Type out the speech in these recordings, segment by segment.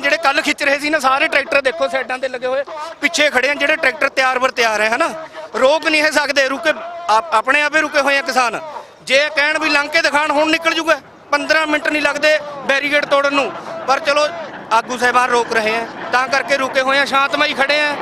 ਜਿਹੜੇ ਕੱਲ ਖਿੱਚ ਰਹੇ ਸੀ ਨਾ ਸਾਰੇ ਟਰੈਕਟਰ ਦੇਖੋ ਸਾਈਡਾਂ ਤੇ ਲੱਗੇ ਹੋਏ। ਪਿੱਛੇ ਖੜੇ ਆ ਜਿਹੜੇ ਟਰੈਕਟਰ ਤਿਆਰ ਬਰ ਤਿਆਰ ਹੈ ਹਨਾ? ਰੋਕ ਨਹੀਂ ਹੈ ਸਕਦੇ ਰੁਕੇ ਆਪ- ਆਪਣੇ ਆਪੇ ਰੁਕੇ ਹੋਏ ਆ ਕਿਸਾਨ। ਜੇ ਕਹਿਣ ਵੀ ਲੰਘ ਕੇ ਦਿਖਾਣ ਹੁਣ ਨਿਕਲ ਜੂਗਾ। 15 ਮਿੰਟ ਨਹੀਂ ਲੱਗਦੇ ਬੈਰੀਗੇਡ ਤੋੜਨ ਨੂੰ। ਪਰ ਚਲੋ ਆਗੂ ਸਾਹਿਬਾਨ ਰੋਕ ਰਹੇ ਆ। ਤਾਂ ਕਰਕੇ ਰੁਕੇ ਹੋਏ ਆ ਸ਼ਾਂਤਮਈ ਖੜੇ ਆ।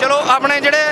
ਚਲੋ ਆਪਣੇ ਜਿਹੜੇ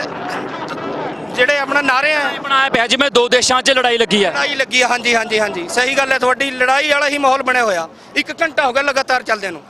ਜਿਹੜੇ ਆਪਣਾ ਨਾਰੇ ਆ। ਬਣਾਇਆ ਪਿਆ ਜਿਵੇਂ ਦੋ ਦੇਸ਼ਾਂ 'ਚ ਲੜਾਈ ਲੱਗੀ ਹੈ। ਲੜਾਈ ਲੱਗੀ ਆ ਹਾਂਜੀ ਹਾਂਜੀ ਹਾਂਜੀ। ਸਹੀ ਗੱਲ ਹੈ ਤੁਹਾਡੀ ਲੜਾਈ ਵਾਲਾ ਹੀ ਮਾਹੌਲ ਬਣਿਆ ਹੋਇਆ। ਇੱਕ ਘੰਟਾ ਹੋ ਗਿਆ ਲਗਾਤਾਰ ਚੱਲਦੇ ਨੂੰ।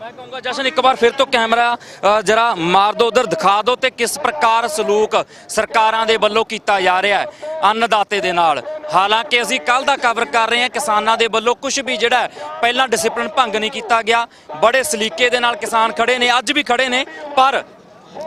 ਮੈਂ ਕਹੂੰਗਾ ਜਸ਼ਨ ਇੱਕ ਵਾਰ ਫਿਰ ਤੋਂ ਕੈਮਰਾ ਅ, ਜਰਾ ਮਾਰ ਦੋ ਉਧਰ ਦਿਖਾ ਦੋ ਤੇ ਕਿਸ ਪ੍ਰਕਾਰ ਸਲੂਕ ਸਰਕਾਰਾਂ ਦੇ ਵੱਲੋਂ ਕੀਤਾ ਜਾ ਰਿਹਾ ਹੈ ਅੰਨਦਾਤੇ ਦੇ ਨਾਲ। ਹਾਲਾਂਕਿ ਅਸੀਂ ਕੱਲ ਦਾ ਕਵਰ ਕਰ ਰਹੇ ਹਾਂ ਕਿਸਾਨਾਂ ਦੇ ਵੱਲੋਂ ਕੁਝ ਵੀ ਜਿਹੜਾ ਪਹਿਲਾਂ ਡਿਸਪਲਿਨ ਭੰਗ ਨਹੀਂ ਕੀਤਾ ਗਿਆ। ਬੜੇ ਸਲੀਕੇ ਦੇ ਨਾਲ ਕਿਸਾਨ ਖੜੇ ਨੇ ਅੱਜ ਵੀ ਖੜੇ ਨੇ ਪਰ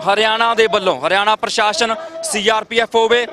ਹਰਿਆਣਾ ਦੇ ਵੱਲੋਂ ਹਰਿਆਣਾ ਪ੍ਰਸ਼ਾਸਨ ਸੀਆਰਪੀਐਫ ਹੋਵੇ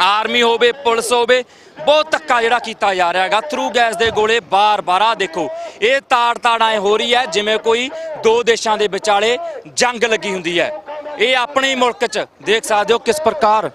ਆਰਮੀ ਹੋਵੇ, ਪੁਲਿਸ ਹੋਵੇ, ਬਹੁਤ ਧੱਕਾ ਜਿਹੜਾ ਕੀਤਾ ਜਾ ਰਿਹਾ ਹੈਗਾ। ਥਰੂ ਗੈਸ ਦੇ ਗੋਲੇ ਬਾਰ-ਬਾਰ ਆ ਦੇਖੋ, ਇਹ ਤਾੜ-ਤਾੜ ਐ ਹੋ ਰਹੀ ਹੈ, ਜਿਵੇਂ ਕੋਈ ਦੋ ਦੇਸ਼ਾਂ ਦੇ ਵਿਚਾਲੇ ਜੰਗ ਲੱਗੀ ਹੁੰਦੀ ਹੈ। ਇਹ ਆਪਣੇ ਮੁਲਕ 'ਚ, ਦੇਖ ਸਕਦੇ ਹੋ ਕਿਸ ਪ੍ਰਕਾਰ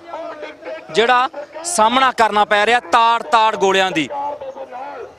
ਜਿਹੜਾ ਸਾਹਮਣਾ ਕਰਨਾ ਪੈ ਰਿਹਾ ਤਾੜ-ਤਾੜ ਗੋਲਿਆਂ ਦੀ।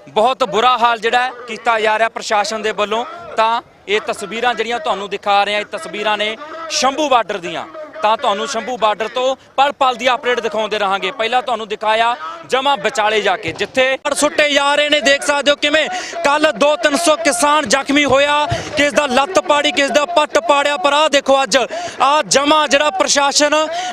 ਬਹੁਤ ਬੁਰਾ ਹਾਲ ਜਿਹੜਾ ਕੀਤਾ ਜਾ ਰਿਹਾ ਪ੍ਰਸ਼ਾਸਨ ਦੇ ਵੱਲੋਂ। ਤਾਂ ਇਹ ਤਸਵੀਰਾਂ ਜਿਹੜੀਆਂ ਤੁਹਾਨੂੰ ਦਿਖਾ ਰਹੇ ਆ ਇਹ ਤਸਵੀਰਾਂ ਨੇ ਸ਼ੰਭੂ ਬਾਰਡਰ ਦੀਆਂ। ਤਾਂ ਤੁਹਾਨੂੰ ਸ਼ੰਭੂ ਬਾਰਡਰ ਤੋਂ ਪਲ ਪਲ ਦੀ ਅਪਡੇਟ ਦਿਖਾਉਂਦੇ ਰਹਾਂਗੇ। ਪਹਿਲਾਂ ਤੁਹਾਨੂੰ ਦਿਖਾਇਆ ਜਮਾ ਵਿਚਾਲੇ ਜਾ ਕੇ, ਜਿੱਥੇ ਸੁੱਟੇ ਜਾ ਰਹੇ ਨੇ। ਦੇਖ ਸਕਦੇ ਹੋ ਕਿਵੇਂ ਕੱਲ 2-300 ਕਿਸਾਨ ਜ਼ਖਮੀ ਹੋਇਆ। ਕਿਸ ਦਾ ਲੱਤ ਪਾੜੀ, ਕਿਸ ਦਾ ਪੱਟ ਪਾੜਿਆ। ਪਰ ਆਹ ਦੇਖੋ ਅੱਜ ਆ ਜਮਾ ਜਿਹੜਾ ਪ੍ਰਸ਼ਾਸਨ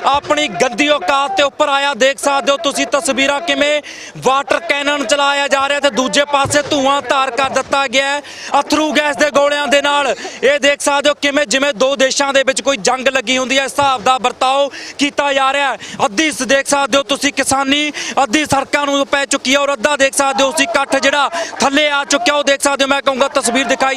ਆਪਣੀ ਗੰਦੀ ਔਕਾਤ ਤੇ ਉੱਪਰ ਆਇਆ। ਦੇਖ ਸਕਦੇ ਹੋ ਤੁਸੀਂ ਤਸਵੀਰਾਂ ਕਿਵੇਂ ਵਾਟਰ ਕੈਨਨ ਚਲਾਇਆ ਜਾ ਰਿਹਾ ਤੇ ਦੂਜੇ ਪਾਸੇ ਧੂਆਂ ਧਾਰ ਕਰ ਦਿੱਤਾ ਗਿਆ ਅਥਰੂ ਗੈਸ ਦੇ ਗੋਲਿਆਂ ਦੇ ਨਾਲ। ਇਹ ਦੇਖ ਸਕਦੇ ਹੋ ਕਿਵੇਂ ਜਿਵੇਂ ਦੋ ਦੇਸ਼ਾਂ ਦੇ ਵਿੱਚ ਕੋਈ ਜੰਗ ਲੱਗੀ ਹੁੰਦੀ ਹੈ। ਹਿਸਾਬ ਦਾ ਵਰਤਾਓ ਕੀਤਾ ਜਾ ਰਿਹਾ ਹੈ। ਅੱਧੀ ਦੇਖ ਸਕਦੇ ਹੋ ਤੁਸੀਂ ਕਿਸਾਨੀ, ਅੱਧੀ ਸੜਕਾਂ ਨੂੰ ਪੈ ਚੁੱਕੀ ਹੈ ਔਰ ਅੱਧਾ ਦੇਖ ਸਕਦੇ ਹੋ ਤੁਸੀਂ ਇਕੱਠ ਜਿਹੜਾ ਥੱਲੇ ਆ ਚੁੱਕਿਆ, ਉਹ ਦੇਖ ਸਕਦੇ ਹੋ ਮੈਂ ਕਹੂੰਗਾ ਤਸਵੀਰ ਦਿਖਾਈ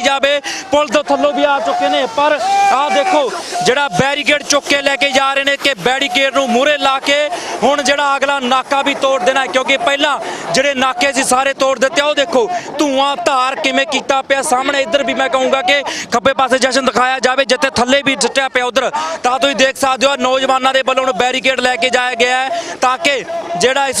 ਜਾਵੇ। ਪੁਲ ਤੋਂ ਥੱਲੋਂ ਵੀ ਆ ਚੁੱਕੇ ਨੇ, ਪਰ ਆਹ ਦੇਖੋ ਜਿਹੜਾ ਬੈਰੀਕੇਡ ਚੁੱਕ ਕੇ ਲੈ ਕੇ ਜਾ ਰਹੇ ਨੇ ਕਿ ਬੈਰੀਕੇਡ ਨੂੰ ਮੂਹਰੇ ਲਾ ਕੇ ਹੁਣ ਜਿਹੜਾ ਅਗਲਾ ਨਾਕਾ ਵੀ ਤੋੜ ਦੇਣਾ ਕਿਉਂਕਿ ਪਹਿਲਾਂ ਜਿਹੜੇ ਨਾਕੇ ਸੀ ਸਾਰੇ ਤੋੜ ਦਿੱਤੇ ਉਹ ਦੇਖੋ, ਧੂਆਂ ਧਾਰ ਕਿਵੇਂ ਕੀਤਾ ਪਿਆ ਸਾਹਮਣੇ। ਇੱਧਰ ਵੀ ਮੈਂ ਕਹੂੰਗਾ ਕਿ ਖੱਬੇ ਪਾਸੇ ਜਸ਼ਨ ਦਿਖਾਇਆ ਜਾਵੇ, ਜਿੱਥੇ ਥੱਲੇ ਵੀ ਸਿੱਟਿਆ ਪਿਆ ਉਧਰ। ਤਾਂ ਤੁਸੀਂ ਦੇਖ ਸਕਦੇ ਹੋ ਨੌਜਵਾਨਾਂ ਦੇ ਵੱਲੋਂ ਬੈਰੀਕੇਡ ਲੈ ਕੇ ਜਾਇਆ ਗਿਆ ਹੈ, ਤਾਂ ਕਿ ਜਿਹੜਾ ਇਸ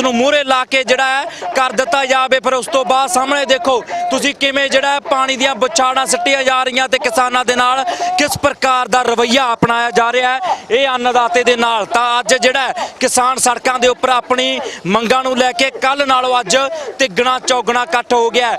ਨੂੰ ਮੂਹਰੇ ਲਾ ਕੇ ਜਿਹੜਾ ਹੈ, ਕਰ ਦਿੱਤਾ ਜਾਵੇ। ਫਿਰ ਉਸ ਤੋਂ ਬਾਅਦ ਸਾਹਮਣੇ ਦੇਖੋ, ਤੁਸੀਂ ਕਿਵੇਂ ਜਿਹੜਾ ਪਾਣੀ ਦੀਆਂ ਬੁਛਾੜਾਂ ਸਿੱਟੀਆਂ ਜਾ ਰਹੀਆਂ ਤੇ ਕਿਸਾਨਾਂ ਦੇ ਨਾਲ ਕਿਸ ਪ੍ਰਕਾਰ ਦਾ ਰਵੱਈਆ ਅਪਣਾਇਆ ਜਾ ਰਿਹਾ ਹੈ, ਇਹ ਅੰਨਦਾਤੇ ਦੇ ਨਾਲ। ਤਾਂ ਅੱਜ ਜਿਹੜਾ ਕਿਸਾਨ ਸੜਕਾਂ ਦੇ ਉੱਪਰ ਆਪਣੀ ਮੰਗਾਂ ਨੂੰ ਲੈ ਕੇ ਕੱਲ ਨਾਲੋਂ ਅੱਜ ਤਿੱਗਣਾ ਚੌਗਣਾ ਇਕੱਠ ਹੋ ਗਿਆ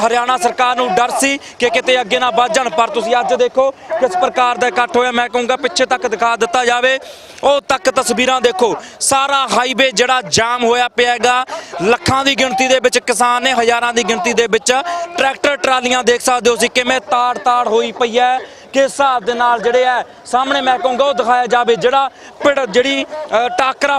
ਹਰਿਆਣਾ ਸਰਕਾਰ ਨੂੰ ਡਰ ਸੀ ਕਿ ਕਿਤੇ ਅੱਗੇ ਨਾ ਵੱਧ ਜਾਣ, ਪਰ ਤੁਸੀਂ ਅੱਜ ਦੇਖੋ ਕਿਸ ਪ੍ਰਕਾਰ ਦਾ ਇਕੱਠ ਹੋਇਆ। ਮੈਂ ਕਹੂੰਗਾ ਪਿੱਛੇ ਤੱਕ ਦਿਖਾ ਦਿੱਤਾ ਜਾਵੇ, ਉਹ ਤੱਕ ਤਸਵੀਰਾਂ ਦੇਖੋ। ਸਾਰਾ ਹਾਈਵੇ ਜਿਹੜਾ ਜਾਮ ਹੋਇਆ ਪਿਆ ਹੈਗਾ ਲੱਖਾਂ ਦੀ ਗਿਣਤੀ ਦੇ ਵਿੱਚ ਕਿਸਾਨ ਨੇ, ਹਜ਼ਾਰਾਂ ਦੀ ਗਿਣਤੀ ਦੇ ਵਿੱਚ। ਟਰੈਕਟਰ, ਟਰਾਲੀਆਂ ਦੇਖ ਸਕਦੇ ਹੋ ਸੀ ਕਿਵੇਂ ਤਾੜ ਤਾੜ ਹੋਈ ਪਈ ਹੈ। ਕਿਸ ਹਿਸਾਬ ਦੇ ਨਾਲ ਜਿਹੜੇ ਹੈ ਸਾਹਮਣੇ ਮੈਂ ਕਹੂੰਗਾ ਉਹ ਦਿਖਾਇਆ ਜਾਵੇ ਜਿਹੜਾ ਪਿੜ ਜਿਹੜੀ ਅ, ਟਾਕਰਾ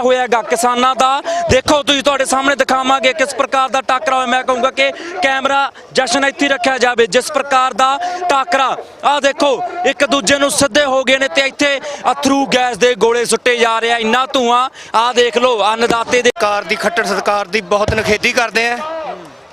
ਹੋਇਆਗਾ ਕਿਸਾਨਾਂ ਦਾ। ਦੇਖੋ ਤੁਸੀਂ ਤੁਹਾਡੇ ਸਾਹਮਣੇ ਦਿਖਾਵਾਂਗੇ ਕਿਸ ਪ੍ਰਕਾਰ ਦਾ ਟਾਕਰਾ ਹੋਇਆ। ਮੈਂ ਕਹੂੰਗਾ ਕਿ ਕੈਮਰਾ ਜਸ਼ਨ ਇੱਥੇ ਰੱਖਿਆ ਜਾਵੇ ਜਿਸ ਪ੍ਰਕਾਰ ਦਾ ਟਾਕਰਾ। ਆਹ ਦੇਖੋ ਇੱਕ ਦੂਜੇ ਨੂੰ ਸਿੱਧੇ ਹੋ ਗਏ ਨੇ ਤੇ ਇੱਥੇ ਅਥਰੂ ਗੈਸ ਦੇ ਗੋਲੇ ਸੁੱਟੇ ਜਾ ਰਿਹਾ ਇੰਨਾ ਧੂਆਂ ਆਹ ਦੇਖ ਲਓ ਅੰਨਦਾਤੇ ਦੇ ਸਰਕਾਰ ਦੀ ਖੱਟੜ ਸਰਕਾਰ ਦੀ ਬਹੁਤ ਨਖੇਦੀ ਕਰਦੇ ਆ।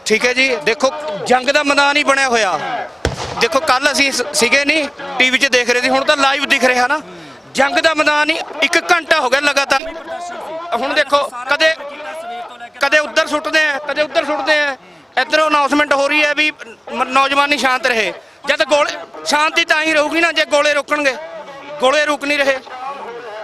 ਠੀਕ ਹੈ ਜੀ ਦੇਖੋ ਜੰਗ ਦਾ ਮੈਦਾਨ ਹੀ ਬਣਿਆ ਹੋਇਆ। ਦੇਖੋ ਕੱਲ ਅਸੀਂ ਸ- ਸੀਗੇ ਨਹੀਂ ਟੀਵੀ 'ਚ ਦੇਖ ਰਹੇ ਸੀ, ਹੁਣ ਤਾਂ ਲਾਈਵ ਦਿਖ ਰਿਹਾ ਨਾ। ਜੰਗ ਦਾ ਮੈਦਾਨ ਹੀ ਇੱਕ ਘੰਟਾ ਹੋ ਗਿਆ ਲਗਾਤਾਰ। ਹੁਣ ਦੇਖੋ, ਕਦੇ ਕਦੇ ਉੱਧਰ ਸੁੱਟਦੇ ਆ, ਕਦੇ ਉੱਧਰ ਸੁੱਟਦੇ ਆ। ਇੱਧਰੋਂ ਅਨਾਉਂਸਮੈਂਟ ਹੋ ਰਹੀ ਹੈ ਵੀ ਮ- ਨੌਜਵਾਨ ਨਹੀਂ ਸ਼ਾਂਤ ਰਹੇ। ਜਦ ਗੋਲੇ, ਸ਼ਾਂਤੀ ਤਾਂ ਹੀ ਰਹੂਗੀ ਨਾ, ਜੇ ਗੋਲੇ ਰੁਕਣਗੇ। ਗੋਲੇ ਰੁਕ ਨਹੀਂ ਰਹੇ।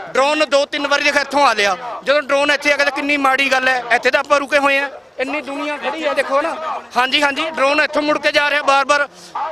ਡਰੋਨ ਦੋ ਤਿੰਨ ਵਾਰੀ ਦੇਖ ਇੱਥੋਂ ਆ ਲਿਆ। ਜਦੋਂ ਡਰੋਨ ਇੱਥੇ ਆ ਗਿਆ ਤਾਂ ਕਿੰਨੀ ਮਾੜੀ ਗੱਲ ਹੈ। ਇੱਥੇ ਤਾਂ ਆਪਾਂ ਰੁਕੇ ਹੋਏ ਆ। ਇੰਨੀ ਦੁਨੀਆ ਖੜੀ ਹੈ ਦੇਖੋ ਨਾ। ਹਾਂਜੀ ਹਾਂਜੀ ਡਰੋਨ ਇੱਥੋਂ ਮੁੜ ਕੇ ਜਾ ਰਿਹਾ ਬਾਰ-ਬਾਰ।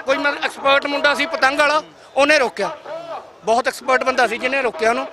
ਕੋਈ ਮਤਲਬ ਐਕਸਪਰਟ ਮੁੰਡਾ ਸੀ, ਪਤੰਗ ਵਾਲਾ, ਉਹਨੇ ਰੋਕਿਆ। ਬਹੁਤ ਐਕਸਪਰਟ ਬੰਦਾ ਸੀ ਜਿਹਨੇ ਰੋਕਿਆ ਉਹਨੂੰ,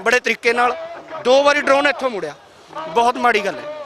ਬੜੇ ਤਰੀਕੇ ਨਾਲ। ਦੋ ਵਾਰੀ ਡਰੋਨ ਇੱਥੋਂ ਮੁੜਿਆ। ਬਹੁਤ ਮਾੜੀ ਗੱਲ ਹੈ।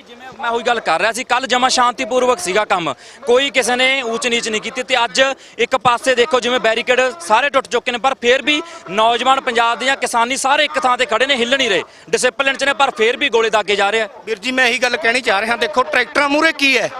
ਭਾਈ, ਜਿਵੇਂ ਮੈਂ ਉਹੀ ਗੱਲ ਕਰ ਰਿਹਾ ਸੀ ਕੱਲ ਜਮਾ ਸ਼ਾਂਤੀਪੂਰਵਕ ਸੀਗਾ ਕੰਮ। ਕੋਈ ਕਿਸੇ ਨੇ ਊਚ ਨੀਚ ਨਹੀਂ ਕੀਤੀ ਤੇ ਅੱਜ ਇੱਕ ਪਾਸੇ ਦੇਖੋ ਜਿਵੇਂ ਬੈਰੀਕੇਡ ਸਾਰੇ ਟੁੱਟ ਚੁੱਕੇ ਨੇ, ਪਰ ਫਿਰ ਵੀ ਨੌਜਵਾਨ ਪੰਜਾਬ ਦੀਆਂ ਕਿਸਾਨੀ ਸਾਰੇ ਇੱਕ ਥਾਂ ਤੇ ਖੜੇ ਨੇ, ਹਿੱਲ ਨਹੀਂ ਰਹੇ। ਡਿਸਪਲਿਨ ਚ ਨੇ, ਪਰ ਫਿਰ ਵੀ ਗੋਲੇ ਦਾਗੇ ਜਾ ਰਹੇ ਆ। ਵੀਰ ਜੀ, ਮੈਂ ਇਹੀ ਗੱਲ ਕਹਿਣੀ ਚਾਹ ਰਿਹਾ, ਦੇਖੋ ਟਰੈਕਟਰਾਂ ਮੂਰੇ ਕੀ ਹੈ?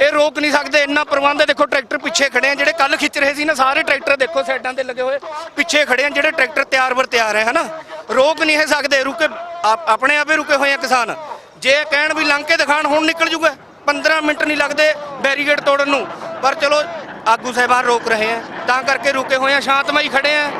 ਇਹ ਰੋਕ ਨਹੀਂ ਸਕਦੇ, ਇੰਨਾ ਪ੍ਰਬੰਧ ਹੈ, ਦੇਖੋ ਟਰੈਕਟਰ ਪਿੱਛੇ ਖੜੇ ਆ, ਜਿਹੜੇ ਕੱਲ ਖਿੱਚ ਰਹੇ ਸੀ ਨਾ, ਸਾਰੇ ਟਰੈਕਟਰ ਦੇਖੋ ਸਾਈਡਾਂ ਤੇ ਲੱਗੇ ਹੋਏ, ਪਿੱਛੇ ਖੜੇ ਆ, ਜਿਹੜੇ ਟਰੈਕਟਰ ਤਿਆਰ ਵਰ ਤਿਆਰ ਹੈ, ਹਨਾ? ਰੋਕ ਨਹੀਂ ਹੈ ਸਕਦੇ, ਰੁਕੇ, ਆਪ- ਆਪਣੇ ਆਪੇ ਰੁਕੇ ਹੋਏ ਆ ਕਿਸਾਨ। ਜੇ ਕਹਿਣ ਵੀ ਲੰਘ ਕੇ ਦਿਖਾਣ ਹੁਣ ਨਿਕਲ ਜੂਗਾ। 15 ਮਿੰਟ ਨਹੀਂ ਲੱਗਦੇ ਬੈਰੀਗੇਡ ਤੋੜਨ ਨੂੰ। ਪਰ ਚਲੋ ਆਗੂ ਸਾਹਿਬਾਨ ਰੋਕ ਰਹੇ ਆ। ਤਾਂ ਕਰਕੇ ਰੁਕੇ ਹੋਏ ਆ ਸ਼ਾਂਤਮਈ ਖੜੇ ਆ।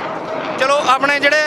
ਚਲੋ ਆਪਣੇ ਜਿਹੜੇ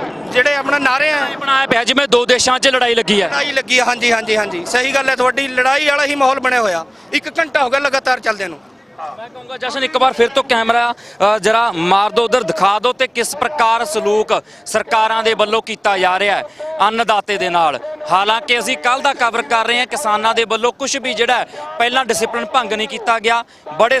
ਜਿਹੜੇ ਆਪਣਾ ਨਾਰੇ ਆ। ਬਣਾਇਆ ਪਿਆ ਜਿਵੇਂ ਦੋ ਦੇਸ਼ਾਂ 'ਚ ਲੜਾਈ ਲੱਗੀ ਹੈ ਲੜਾਈ ਲੱਗੀ ਆ, ਹਾਂਜੀ ਹਾਂਜੀ ਹਾਂਜੀ। ਸਹੀ ਗੱਲ ਹੈ ਤੁਹਾਡੀ ਲੜਾਈ ਵਾਲਾ ਹੀ ਮਾਹੌਲ ਬਣਿਆ ਹੋਇਆ। ਇੱਕ ਘੰਟਾ ਹੋ ਗਿਆ ਲਗਾਤਾਰ ਚੱਲਦੇ ਨੂੰ। ਮੈਂ ਕਹੂੰਗਾ ਜਸ਼ਨ ਇੱਕ ਵਾਰ ਫਿਰ ਤੋਂ ਕੈਮਰਾ ਅ, ਜਰਾ ਮਾਰ ਦਿਓ ਉਧਰ ਦਿਖਾ ਦਿਓ ਤੇ ਕਿਸ ਪ੍ਰਕਾਰ ਸਲੂਕ ਸਰਕਾਰਾਂ ਦੇ ਵੱਲੋਂ ਕੀਤਾ ਜਾ ਰਿਹਾ ਹੈ ਅੰਨਦਾਤੇ ਦੇ ਨਾਲ। ਹਾਲਾਂਕਿ ਅਸੀਂ ਕੱਲ ਦਾ ਕਵਰ ਕਰ ਰਹੇ ਹਾਂ ਕਿਸਾਨਾਂ ਦੇ ਵੱਲੋਂ ਕੁਝ ਵੀ ਜਿਹੜਾ ਪਹਿਲਾਂ ਡਿਸਪਲਿਨ ਭੰਗ ਨਹੀਂ ਕੀਤਾ ਗਿਆ। ਬੜੇ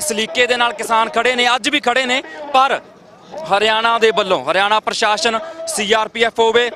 ਸਲੀਕੇ ਦੇ ਨਾਲ ਕਿਸਾਨ ਖੜੇ ਨੇ ਅੱਜ ਵੀ ਖੜੇ ਨੇ ਪਰ ਹਰਿਆਣਾ ਦੇ ਵੱਲੋਂ ਹਰਿਆਣਾ ਪ੍ਰਸ਼ਾਸਨ ਸੀਆਰਪੀਐਫ ਹੋਵੇ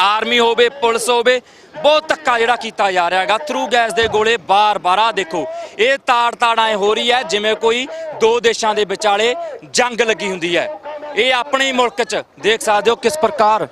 ਆਰਮੀ ਹੋਵੇ ਪੁਲਿਸ ਹੋਵੇ ਬਹੁਤ ਧੱਕਾ ਜਿਹੜਾ ਕੀਤਾ ਜਾ ਰਿਹਾ ਹੈਗਾ। ਥਰੂ ਗੈਸ ਦੇ ਗੋਲੇ ਬਾਰ-ਬਾਰ ਆ ਦੇਖੋ ਇਹ ਤਾੜ ਤਾੜ ਐ ਹੋ ਰਹੀ ਹੈ, ਜਿਵੇਂ ਕੋਈ ਦੋ ਦੇਸ਼ਾਂ ਦੇ ਵਿਚਾਲੇ ਜੰਗ ਲੱਗੀ ਹੁੰਦੀ ਹੈ। ਇਹ ਆਪਣੇ ਹੀ ਮੁਲਕ 'ਚ ਦੇਖ ਸਕਦੇ ਹੋ ਕਿਸ ਪ੍ਰਕਾਰ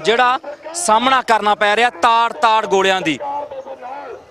ਜਿਹੜਾ ਸਾਹਮਣਾ ਕਰਨਾ ਪੈ ਰਿਹਾ ਤਾੜ ਤਾੜ ਗੋਲਿਆਂ ਦੀ।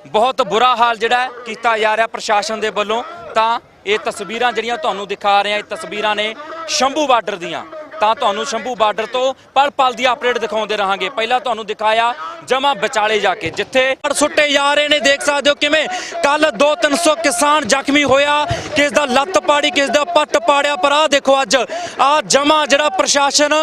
ਬਹੁਤ ਬੁਰਾ ਹਾਲ ਜਿਹੜਾ ਕੀਤਾ ਜਾ ਰਿਹਾ ਪ੍ਰਸ਼ਾਸਨ ਦੇ ਵੱਲੋਂ। ਤਾਂ ਇਹ ਤਸਵੀਰਾਂ ਜਿਹੜੀਆਂ ਤੁਹਾਨੂੰ ਦਿਖਾ ਰਹੇ ਆ ਇਹ ਤਸਵੀਰਾਂ ਨੇ ਸ਼ੰਭੂ ਬਾਰਡਰ ਦੀਆਂ। ਤਾਂ ਤੁਹਾਨੂੰ ਸ਼ੰਭੂ ਬਾਰਡਰ ਤੋਂ ਪਲ ਪਲ ਦੀ ਅਪਡੇਟ ਦਿਖਾਉਂਦੇ ਰਹਾਂਗੇ। ਪਹਿਲਾਂ ਤੁਹਾਨੂੰ ਦਿਖਾਇਆ ਜਮਾ ਵਿਚਾਲੇ ਜਾ ਕੇ, ਜਿੱਥੇ ਸੁੱਟੇ ਜਾ ਰਹੇ ਨੇ, ਦੇਖ ਸਕਦੇ ਹੋ ਕਿਵੇਂ ਕੱਲ 2-300 ਕਿਸਾਨ ਜ਼ਖਮੀ ਹੋਇਆ, ਕਿਸ ਦਾ ਲੱਤ ਪਾੜੀ, ਕਿਸ ਦਾ ਪੱਟ ਪਾੜਿਆ, ਪਰ ਆਹ ਦੇਖੋ ਅੱਜ ਆ ਜਮਾ ਜਿਹੜਾ ਪ੍ਰਸ਼ਾਸਨ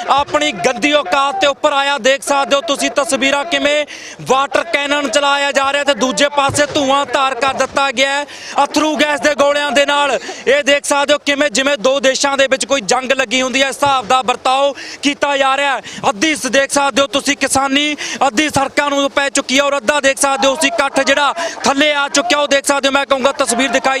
ਆਪਣੀ ਗੰਦੀ ਔਕਾਤ ਤੇ ਉੱਪਰ ਆਇਆ, ਦੇਖ ਸਕਦੇ ਹੋ ਤੁਸੀਂ ਤਸਵੀਰਾਂ ਕਿਵੇਂ ਵਾਟਰ ਕੈਨਨ ਚਲਾਇਆ ਜਾ ਰਿਹਾ ਤੇ ਦੂਜੇ ਪਾਸੇ ਧੂਆਂ ਧਾਰ ਕਰ ਦਿੱਤਾ ਗਿਆ ਅਥਰੂ ਗੈਸ ਦੇ ਗੋਲਿਆਂ ਦੇ ਨਾਲ। ਇਹ ਦੇਖ ਸਕਦੇ ਹੋ ਕਿਵੇਂ ਜਿਵੇਂ ਦੋ ਦੇਸ਼ਾਂ ਦੇ ਵਿੱਚ ਕੋਈ ਜੰਗ ਲੱਗੀ ਹੁੰਦੀ ਹੈ, ਇਸ ਹਿਸਾਬ ਦਾ ਵਰਤਾਓ ਕੀਤਾ ਜਾ ਰਿਹਾ ਹੈ। ਅੱਧੀ ਦੇਖ ਸਕਦੇ ਹੋ ਤੁਸੀਂ ਕਿਸਾਨੀ ਅੱਧੀ ਸੜਕਾਂ ਨੂੰ ਪੈ ਚੁੱਕੀ ਹੈ ਔਰ ਅੱਧਾ ਦੇਖ ਸਕਦੇ ਹੋ ਤੁਸੀਂ ਇਕੱਠ ਜਿਹੜਾ ਥੱਲੇ ਆ ਚੁੱਕਿਆ, ਉਹ ਦੇਖ ਸਕਦੇ ਹੋ। ਮੈਂ ਕਹੂੰਗਾ ਤਸਵੀਰ ਦਿਖਾਈ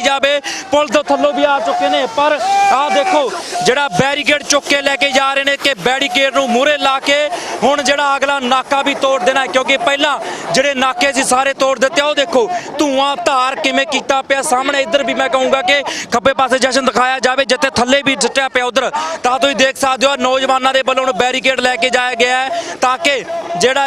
ਜਾਵੇ। ਪੁਲ ਦੇ ਥੱਲੋਂ ਵੀ ਆ ਚੁੱਕੇ ਨੇ, ਪਰ ਆਹ ਦੇਖੋ, ਜਿਹੜਾ ਬੈਰੀਕੇਡ ਚੁੱਕ ਕੇ ਲੈ ਕੇ ਜਾ ਰਹੇ ਨੇ ਕਿ ਬੈਰੀਕੇਡ ਨੂੰ ਮੂਹਰੇ ਲਾ ਕੇ ਹੁਣ ਜਿਹੜਾ ਅਗਲਾ ਨਾਕਾ ਵੀ ਤੋੜ ਦੇਣਾ ਕਿਉਂਕਿ ਪਹਿਲਾਂ ਜਿਹੜੇ ਨਾਕੇ ਸੀ ਸਾਰੇ ਤੋੜ ਦਿੱਤੇ ਉਹ ਦੇਖੋ, ਧੂਆਂ, ਧਾਰ ਕਿਵੇਂ ਕੀਤਾ ਪਿਆ ਸਾਹਮਣੇ। ਇੱਧਰ ਵੀ ਮੈਂ ਕਹੂੰਗਾ ਕਿ ਖੱਬੇ ਪਾਸੇ ਜਸ਼ਨ ਦਿਖਾਇਆ ਜਾਵੇ, ਜਿੱਥੇ ਥੱਲੇ ਵੀ ਸਿੱਟਿਆ ਪਿਆ ਉਧਰ, ਤਾਂ ਤੁਸੀਂ ਦੇਖ ਸਕਦੇ ਹੋ ਨੌਜਵਾਨਾਂ ਦੇ ਵੱਲੋਂ ਹੁਣ ਬੈਰੀਕੇਡ ਲੈ ਕੇ ਜਾਇਆ ਗਿਆ ਹੈ, ਤਾਂ ਕਿ ਜਿਹੜਾ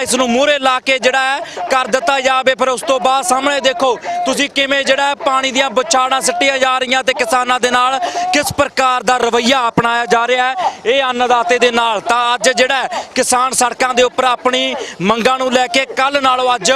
ਇਸ ਨੂੰ ਮੂਹਰੇ ਲਾ ਕੇ ਜਿਹੜਾ ਹੈ, ਕਰ ਦਿੱਤਾ ਜਾਵੇ। ਫਿਰ ਉਸ ਤੋਂ ਬਾਅਦ ਸਾਹਮਣੇ ਦੇਖੋ, ਤੁਸੀਂ ਕਿਵੇਂ ਜਿਹੜਾ ਪਾਣੀ ਦੀਆਂ ਬੁਛਾੜਾਂ ਸਿੱਟੀਆਂ ਜਾ ਰਹੀਆਂ ਤੇ ਕਿਸਾਨਾਂ ਦੇ ਨਾਲ ਕਿਸ ਪ੍ਰਕਾਰ ਦਾ ਰਵੱਈਆ ਅਪਣਾਇਆ ਜਾ ਰਿਹਾ ਹੈ, ਇਹ ਅੰਨਦਾਤੇ ਦੇ ਨਾਲ। ਤਾਂ ਅੱਜ ਜਿਹੜਾ ਕਿਸਾਨ ਸੜਕਾਂ ਦੇ ਉੱਪਰ ਆਪਣੀ ਮੰਗਾਂ ਨੂੰ ਲੈ ਕੇ ਕੱਲ ਨਾਲੋਂ ਅੱਜ